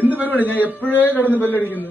എന്ത് പരിപാടി? ഞാൻ എപ്പോഴേ കിടന്ന് ബെല്ലടിക്കുന്നു?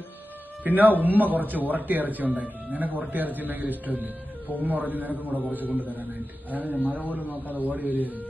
പിന്നെ ഉമ്മ കുറച്ച് ഉറട്ടി ഇറച്ചി ഉണ്ടാക്കി. നിനക്ക് ഉറട്ടി ഇറച്ചി ഭയങ്കര ഇഷ്ടമില്ലേ? അപ്പൊ ഉമ്മ പറഞ്ഞു നിനക്കും കൂടെ കുറച്ച് കൊണ്ട് തരാനായിട്ട്. അതാണ് ഞാൻ മഴ പോലും നോക്കാതെ ഓടി വരികയായിരുന്നു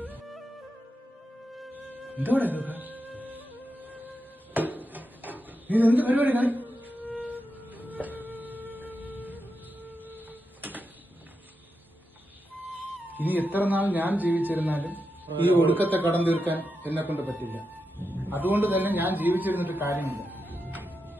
എന്തോടെ നീ എന്ത് പരിപാടി കാണി ഇനി എത്ര നാൾ ഞാൻ ജീവിച്ചിരുന്നാലും ഈ ഒടുക്കത്തെ കടം തീർക്കാൻ എന്നെ കൊണ്ട് പറ്റില്ല. അതുകൊണ്ട് തന്നെ ഞാൻ ജീവിച്ചിരുന്നിട്ട് കാര്യമില്ല.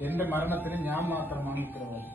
എന്റെ മരണത്തിന് ഞാൻ മാത്രമാണ് ഉത്തരവാദി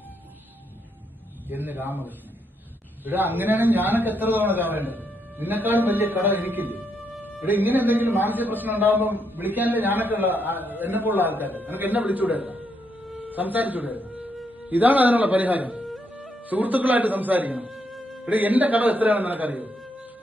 എന്ന് രാമകൃഷ്ണൻ. ഇവിടെ അങ്ങനെയാണെങ്കിൽ ഞാനൊക്കെ എത്ര തവണ ചാവേണ്ടത് നിന്നെക്കാളും വലിയ കടം എനിക്കില്ലേ? ഇവിടെ ഇങ്ങനെ എന്തെങ്കിലും മാനസിക പ്രശ്നം ഉണ്ടാകുമ്പോൾ വിളിക്കാനല്ലേ ഞാനൊക്കെ ഉള്ള എന്നെ പോലുള്ള ആൾക്കാർ നിനക്ക് എന്നെ വിളിച്ചുകൂടെയല്ല സംസാരിച്ചുകൂടെയല്ല ഇതാണ് അതിനുള്ള പരിഹാരം. സുഹൃത്തുക്കളായിട്ട് സംസാരിക്കണം. ഇവിടെ എന്റെ കടം എത്രയാണെന്ന് നിനക്കറിയോ?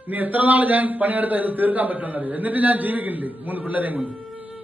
ഇനി എത്ര നാൾ ഞാൻ പണിയെടുത്ത ഇത് തീർക്കാൻ പറ്റുമെന്നറിയോ എന്നിട്ട് ഞാൻ ജീവിക്കില്ലേ? മൂന്ന് പിള്ളേരെയും കൊണ്ട്.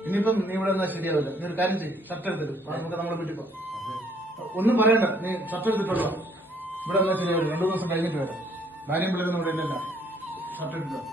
ഇനിയിപ്പം നീ ഇവിടെ നിന്നാൽ ശരിയാവില്ല. നീ ഒരു കാര്യം ചെയ്യും. ഷർട്ട് എടുത്തിട്ട് നമുക്ക് നമ്മളെ വീട്ടിൽ പോകാം ഒന്നും പറയണ്ട. നീ ഷർട്ട് എടുത്തിട്ടുള്ള? ഇവിടെ നിന്നാൽ ശരിയാവില്ല. രണ്ടു ദിവസം കഴിഞ്ഞിട്ട് വരാം. ഭാര്യയും പിള്ളേരൊന്നും ഇവിടെ ഇല്ലല്ല. ഷർട്ട് എടുത്തിട്ട്?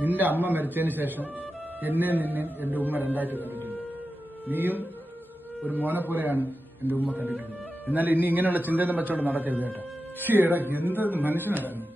നിന്റെ അമ്മ മരിച്ചതിന് ശേഷം എന്നെ നിന്നെ എന്റെ ഉമ്മ രണ്ടാക്കി കണ്ടിട്ടുണ്ട്. നീയും ഒരു മോനെ പോലെയാണ് എന്റെ ഉമ്മ കണ്ടിട്ടുള്ളത് എന്നാൽ ഇനി ഇങ്ങനെയുള്ള ചിന്തയൊന്നും വെച്ചോണ്ട് നടക്കരുത് കേട്ടോ. ശരി എന്ത് മനസ്സിനടങ്ങും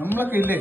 നമ്മളൊക്കെ ഇല്ലേ?